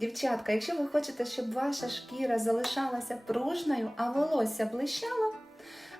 Дівчатка, якщо ви хочете, щоб ваша шкіра залишалася пружною, а волосся блищало,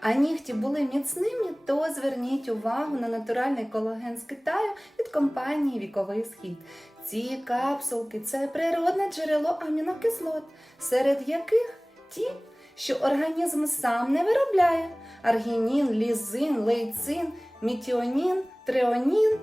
а нігті були міцними, то зверніть увагу на натуральний колаген з Китаю від компанії Віковий Схід. Ці капсулки це природне джерело амінокислот, серед яких ті, що організм сам не виробляє: аргінін, лізин, лейцин, мітіонін, треонін.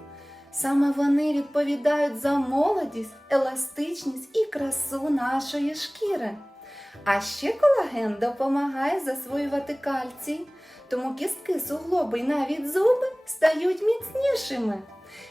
Саме вони відповідають за молодість, еластичність і красу нашої шкіри. А ще колаген допомагає засвоювати кальцій, тому кістки, суглоби і навіть зуби стають міцнішими.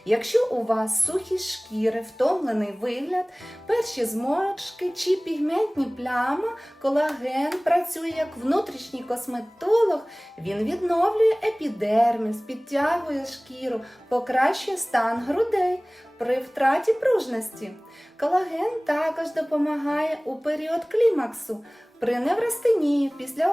Якщо у вас сухі шкіри, втомлений вигляд, перші зморшки чи пігментні плями, колаген працює як внутрішній косметолог, він відновлює епідерміс, підтягує шкіру, покращує стан грудей при втраті пружності. Колаген також допомагає у період клімаксу. При неврастенії, після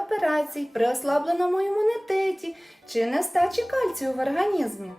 операцій, при ослабленому імунітеті чи нестачі кальцію в організмі.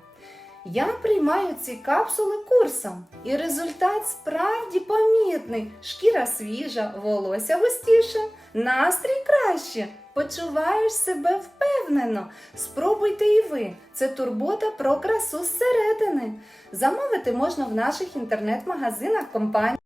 Я приймаю ці капсули курсом, і результат справді помітний. Шкіра свіжа, волосся густіше, настрій краще. Почуваєш себе впевнено. Спробуйте і ви. Це турбота про красу зсередини. Замовити можна в наших інтернет-магазинах компанії.